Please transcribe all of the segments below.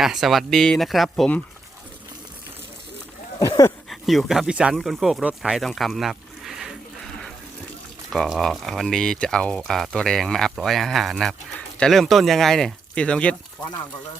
อะสวัสดีนะครับผม อยู่กับพี่สันคนโคกรถไถทองคำนะครับ ก็วันนี้จะเอาอ่าตัวแรงมาอัพร้อยอาหารนะครับ จะเริ่มต้นยังไงเนี่ยพี่สมคิดคว้าน้ำก่อนเลย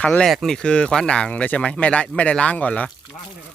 คันแรกนี่คือคว้านหนังเลยใช่ไหมไม่ได้ไม่ได้ล้างก่อนเหรอล้างเลยครับ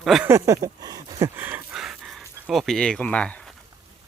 โอ้พี่เอก็มา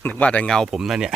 นึกว่าแต่เงาผมนะเนี่ย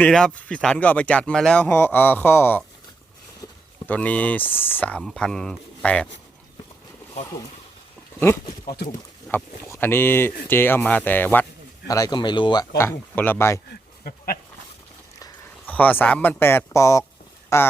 นี่นะครับพี่สันก็เอาไปจัดมาแล้วห่อเอ่อข้อ ตัวนี้สามพันแปดขอถุงหึขอถุงครับ อันนี้เจเอามาแต่วัดอะไรก็ไม่รู้อะขอบอะคุณคนละใบข้อสามพันแปดปอกอ่า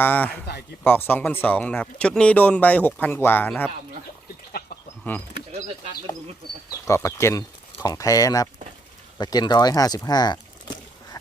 ใส่กิ๊บปอกสองพันสองนะครับ ชุดนี้โดนใบหกพันกว่านะครับอืมก็ปลาเกนของแท้นะครับปลาเกนร้อยห้าสิบห้า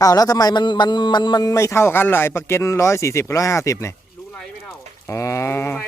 อ้าวแล้วทำไมมันมันมันมันไม่เท่ากันเหรอไอ้ปลาเกนร้อยสี่สิบกับร้อยห้าสิบเนี่ยรู้ไรไม่เท่า อ๋อรู้ไร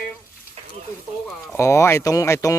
มีตุ้งโต๊ะอะอ๋อ ไอ้ตรง ไอ้ตรง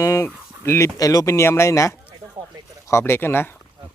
ลิปไอ้โลปิเนียมอะไรนะ ไอ้ต้องขอบเหล็กกันนะขอบเหล็กกันนะ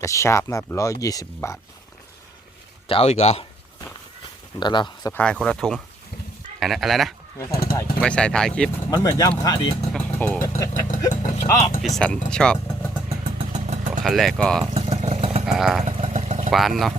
กระชาบนะครับร้อยยี่สิบบาท จะเอาอีกเหรอ เดี๋ยวเราสะพายคนละถุงอันนั้นอะไรนะ ไม่ใส่ใส่ไว้ใส่ถ่ายคลิป มันเหมือนย่ำพระดีโอ้โห ชอบพี่สันชอบขั้นแรกก็อ่าควานเนาะ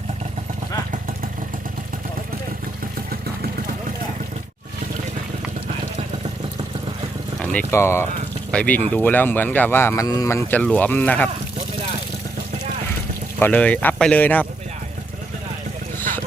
นนี้ก็ไปวิ่งดูแล้วเหมือนกับว่ามันมันจะหลวมนะครับ ก็เลยอัพไปเลยนะครับ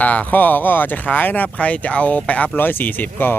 อ่าข้อก็จะขายนะครับ ใครจะเอาไปอัพร้อยสี่สิบก็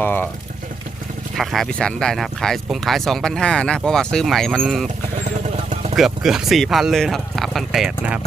ถ้าขายพิสันได้นะครับ ขายผมขายสองพันห้านะ เพราะว่าซื้อใหม่มันเกือบเกือบสี่พันเลยนะครับสามพันแปดนะครับ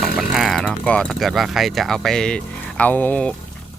สองพันห้าเนาะก็ถ้าเกิดว่าใครจะเอาไปเอา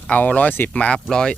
เอาร้อยสิบมาอัพร้อย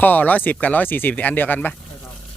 ข้อร้อยสิบกับร้อยสี่สิบอันเดียวกันปะ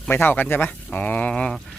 ไม่เท่ากันใช่ปะอ๋อ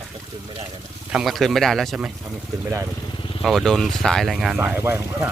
ทำกลางคืนไม่ได้แล้วนะทำกลางคืนไม่ได้แล้วใช่ไหมทำกลางคืนไม่ได้เลยเพราะว่าโดนสายรายงานมาสายไว้ของข้า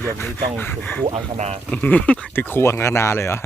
เรื่องนี้ต้องถึงครูอังคณาถึงควงขนาดเลยเหรอ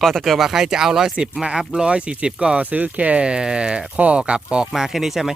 ก็ถ้าเกิดว่าใครจะเอาร้อยสิบมาอัพร้อยสี่สิบก็ซื้อแค่ข้อกับปอกมาแค่นี้ใช่ไหม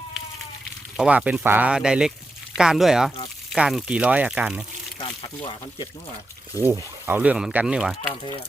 เพราะว่าเป็นฝาไดเล็กก้านด้วยเหรอครับก้านกี่ร้อยอะก้านเนี่ยการพันกว่าพันเจ็ดนู่นว่ะโอ้เอาเรื่องเหมือนกันนี่หว่าการเทอะ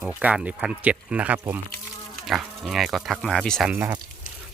โอ้ก้านอีกพันเจ็ดนะครับ ผมอะยังไงก็ทักมาหาพี่สันนะครับ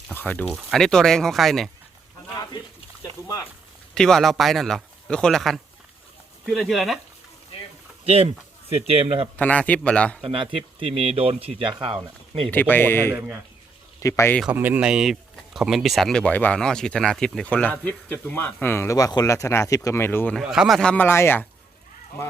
แล้วคอยดู อันนี้ตัวแรงของใครเนี่ยธนาทิพย์จตุมาศที่ว่าเราไปนั่นเหรอหรือคนละคันชื่ออะไรชื่ออะไรนะเจมส์เสียเจมส์นะครับธนาทิพย์เหรอธนาทิพย์ที่มีโดนฉีดยาข้าวน่ะนี่ผมที่ไป โปรโมทให้เลยไงที่ไปคอมเมนต์ในคอมเมนต์พี่สันบ่อยๆเปล่าเนาะชื่อธนาทิพย์เนี่ยคนธละนาทิพย์จตุมาศอืมหรือว่าคนรัตนาทิพย์ก็ไม่รู้นะเขามาทำอะไรอะมา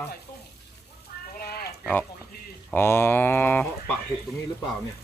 อ๋อ อ๋อ เพราะปะผุตรงนี้หรือเปล่าเนี่ย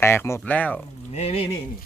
แตกหมดแล้ว นี่นี่นี่นี่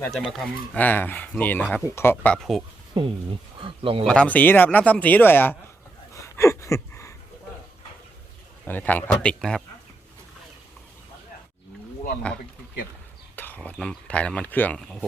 น่าจะมาทอ่า นี่นะครับ เคาะปะผุำลองมาทำสีนะครับน้ำทำสีด้วยอะ อันนี้ถังพลาสติกนะครับร่อนมาเป็นเกล็ดถอดน้ำถ่ายน้ำมันเครื่อง โอ้โห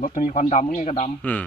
รถจะมีควันดำไงก็ด อืม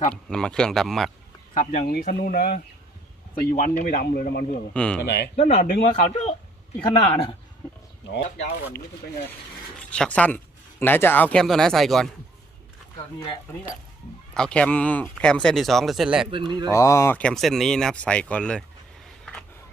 ครับน้ำมันเครื่องดำมากขับอย่างนี้คันนู้นนะ สี่วันยังไม่ดำเลยน้ำมันเครื่องอืม ตัวไหนนั่นน่ะดึงมาขาวเจ้าอีกขนาดน่ะเนาะยาวกว่านี้เป็นไงชักสั้น ไหนจะเอาแคมตัวไหนใส่ก่อน ก็นี่แหละตัวนี้แหละเอาแคมแคมเส้นที่สองหรือเส้นแรก เป็นนี้เลยอ๋อแคมเส้นนี้นะครับใส่ก่อนเลย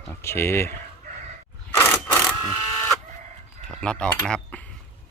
โอเคถอดน็อตออกนะครับ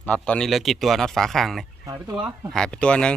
น็อตตอนนี้เหลือกี่ตัวน็อตฝาข้างเนี่ยหายไปตัวหายไปตัวหนึ่ง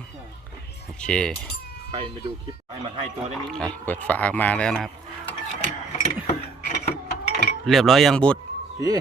โอเค ไปไปดูคลิปไปมาให้ตัวได้นี้อะเปิดฝาออกมาแล้วนะครับ เรียบร้อยยังบุตรพี่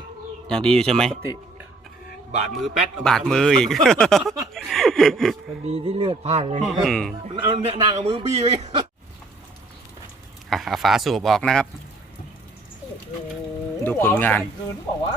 ยังดีอยู่ใช่ไหมปกติบาดมือแป๊ดบาดมืออีกดีที่เลือดผ่านเลยอืมมันเอาเนี่ยนางเอามือบี้ไว้อะเอาฝาสูบออกนะครับ ดูผลงาน เกินบอกว่า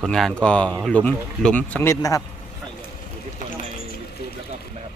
ผลงานก็หลุมหลุมสักนิดนะครับ ใช่เลยดูทุกคนในยูทูบแล้วก็นะครับ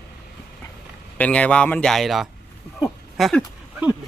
เป็นไงวาวมันใหญ่เหรอ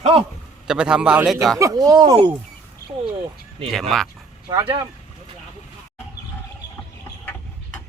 เอ้าจะไปทำวาวเล็กเหรอ โอ้โอ้เจ๋งมากสาวเจ้า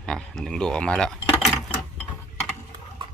อะหนึ่งดูออกมาแล้ว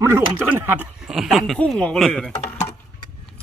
มันหลวมจนขนาดดันพุ่งออกมาเลยนะ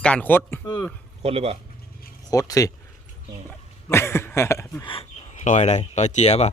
การคดเออคนเลยป่ะคดสิรอยอะไรรอยเจียบอะ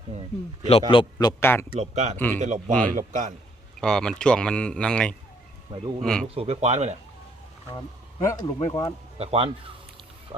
หลบหลบหลบก้าน หลบก้านอืมมีแต่หลบวายอืมหลบก้าน ก็มันช่วงมันนั่งไง ไหนดูอืม ลูกสูบไปคว้านมาเนี่ยเฮ้ยหลุมไม่คว้านแต่ควัน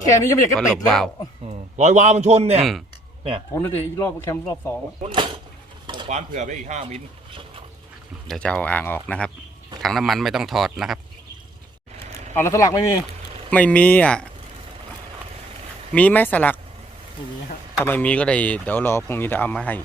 แค่นี้ยังไม่อยากจะติดแล้วอืมรอยวาวมันชนเนี่ยอืมทนได้ดิอีกรอบแคมป์รอบสองควันเผื่อไปอีกห้ามิลเดี๋ยวจะเอาอ่างออกนะครับ ถังน้ำมันไม่ต้องถอดนะครับ เอาแล้วสลักไม่มีไม่มีอะ มีไหมสลัก ไม่มีฮะถ้าไม่มีก็ได้เดี๋ยวรอพรุ่งนี้จะเอามาให้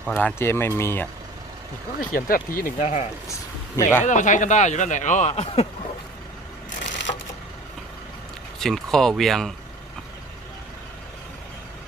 เพราะร้านเจไม่มีอะก็เขียนแค่ทีหนึ่งนะฮะ มีปะแหเราใช้กันได้อยู่นั่นแหละเขาอะชิ้นข้อเวียง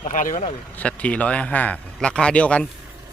ราคาเดียวกันเอาดิชัดทีร้อยห้าราคาเดียวกัน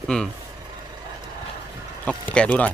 อืมต้องแกะดูหน่อย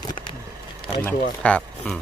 ให้ชัวร์ ครับ อืม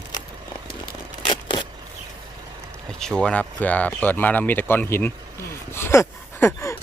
ให้ชัวร์นะครับเผื่อเปิดมาแล้วมีแต่ก้อนหิน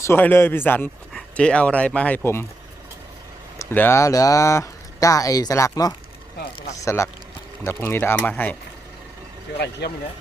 สวยเลยพี่สัน เจ๊เอาอะไรมาให้ผม เหลือเหลือก้าไอ้สลักเนาะอ่าส ลักสลัก เดี๋ยวพรุ่งนี้จะเอามาให้เจออะไรเทียมอย่างเงี้ย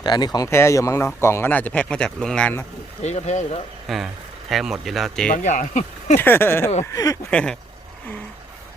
แต่อันนี้ของแท้อยู่มั้งเนาะกล่องก็น่าจะแพ็คมาจากโรงงานเนาะเอ๊ก็แท้อยู่แล้วอ่าแท้หมดอยู่แล้วเจ๊บางอย่าง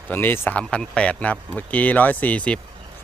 ตัวนี้สามพันแปดนะครับ เมื่อกี้ร้อยสี่สิบ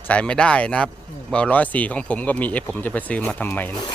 ใส่ไม่ได้นะครับเบาร้อยสี่ของผมก็มีเอ๊ะผมจะไปซื้อมาทำไมเนาะ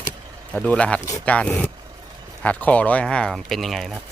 มาดูรหัสก้านหัดข้อร้อยห้ามันเป็นยังไงนะครับ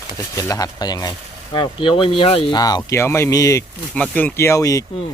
เขา จะเขียนรหัสไปยังไง อ้าวเกี๊ยวไม่มีให้อีก อ้าวเกียวไม่มีอีกมากึ่งเกียวอีกอืม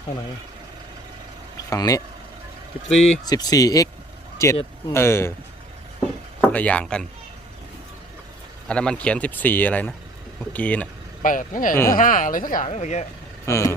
เท่าไหร่ฝั่งนี้ สิบสี่สิบสี่ x เจ็ดมเออคนละอย่างกันอันนั้นมันเขียนสิบสี่อะไรนะเมื่อกี้น่ะ แปดนั่นไงอืม ห้าอะไรสักอย่างนั่นเมื่อกี้อืม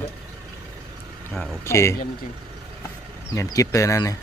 อ่าโอเคเย็นจริงเนียนกิฟเลยนะเนี่ย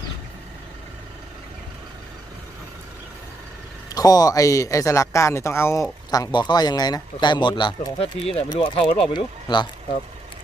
ข้อไอไอสลักก้านนี่ต้องเอาสั่งบอกเขาว่ายังไงนะ ได้หมดเหรอแต่ของแท้ทีเนี่ยไม่รู้อะเท่ากันเปล่าไม่รู้เหรอ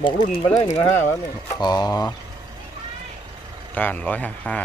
บอกรุ่นไปเลยหนึ่งห้าแล้วนี่อ๋อก้านร้อยห้าห้า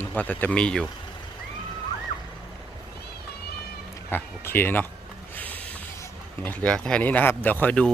นึกว่าแต่จะมีอยู่อะโอเคเนาะเนี่ยเหลือแค่นี้นะครับ เดี๋ยวค่อยดู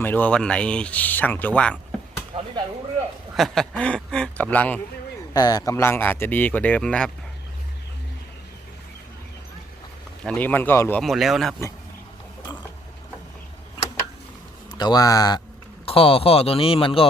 ไม่รู้ว่าวันไหนช่างจะว่างคราวนี้ได้รู้เรื่องกำลังรู้ที่วิ่งเออกำลังอาจจะดีกว่าเดิมนะครับ อันนี้มันก็หลวมหมดแล้วนะครับนี่แต่ว่าข้อข้อตัวนี้มันก็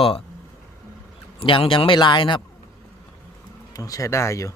ยังยังไม่ลายนะครับ ยังใช้ได้อยู่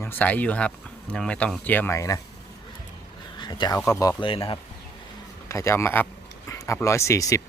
ยังใสอยู่ครับ ยังไม่ต้องเจียใหม่นะใครจะเอาก็บอกเลยนะครับ ใครจะเอามาอัพอัพร้อยสี่สิบ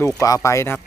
ลูกก็เอาไปนะครับ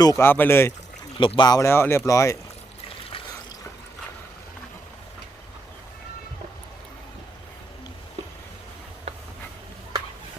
ลูกเอาไปเลย หลบบาวแล้วเรียบร้อย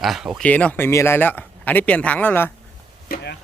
อะโอเคเนาะไม่มีอะไรแล้ว อันนี้เปลี่ยนถังแล้วเหรอ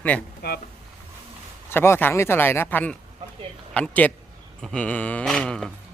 เนี่ยครับเฉพาะถังนี่เท่าไหร่นะพันพันเจ็ดพันเจ็ด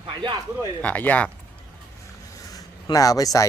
หายากก็ด้วยเลยหายากน่าเอาไปใส่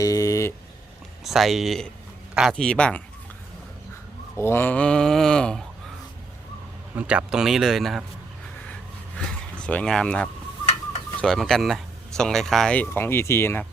ใส่อาทีบ้างโอ้มันจับตรงนี้เลยนะครับ สวยงามนะครับ สวยเหมือนกันนะทรงคล้ายๆของ ET นะครับ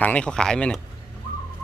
ถังนี้เขาขายไหมเนี่ย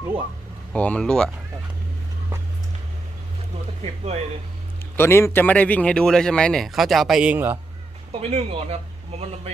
รู้อะโอ้มันรั่วดูตะเข็บด้วยเลยตัวนี้จะไม่ได้วิ่งให้ดูเลยใช่ไหมเนี่ยเขาจะเอาไปเองเหรอต้องไปนึ่งก่อนครับ มันมันไป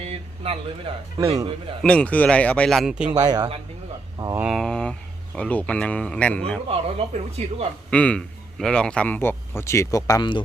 นั่นเลยไม่ได้หนึ่งเลยไม่ได้หนึ่งคืออะไรเอาไปรันทิ้งไว้เหรอรันทิ้งไว้ก่อนอ๋อลูกมันยังแน่นเวิร์นะกหรือเปล่าเราลองเปลี่ยนวิธีดูก่อนอืมแล้วลองทำพวกหัวฉีดพวกปั๊มดู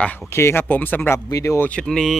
อะโอเคครับผมสำหรับวิดีโอชุดนี้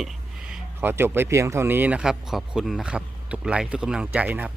ขอจบไว้เพียงเท่านี้นะครับ ขอบคุณนะครับ ทุกไลค์ทุกกำลังใจนะครับ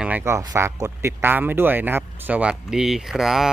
ยังไงก็ฝากกดติดตามให้ด้วยนะครับ สวัสดีครั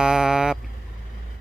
บ